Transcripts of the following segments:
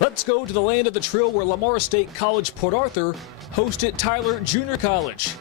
Let's go to the land of the Trill where Lamar State College Port Arthur hosted Tyler Junior College.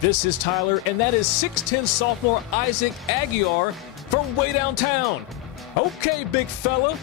This is Tyler, and that is 6'10 sophomore Isaac Aguiar from way downtown. Okay, big fella.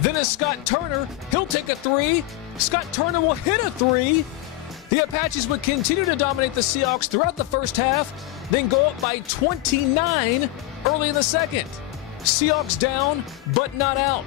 Then is Scott Turner. He'll take a three. Scott Turner will hit a three. The Apaches would continue to dominate the Seahawks throughout the first half, then go up by 29 early in the second. Seahawks down, but not out.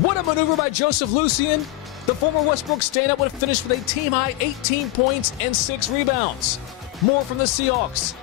What a maneuver by Joseph Lucien. The former West Brook stand-up would have finished with a team-high 18 points and 6 rebounds. More from the Seahawks.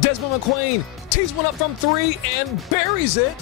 Desmond McQueen tees one up from three and buries it.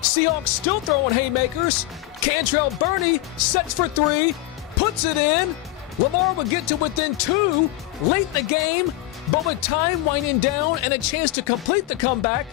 Seahawks still throwing haymakers. Cantrell Burney sets for three, puts it in. Lamar would get to within two late in the game, but with time winding down and a chance to complete the comeback,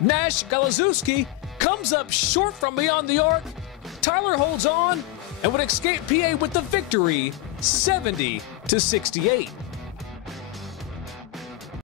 Nash Galazewski comes up short from beyond the arc. Tyler holds on and would escape PA with the victory, 70 to 68.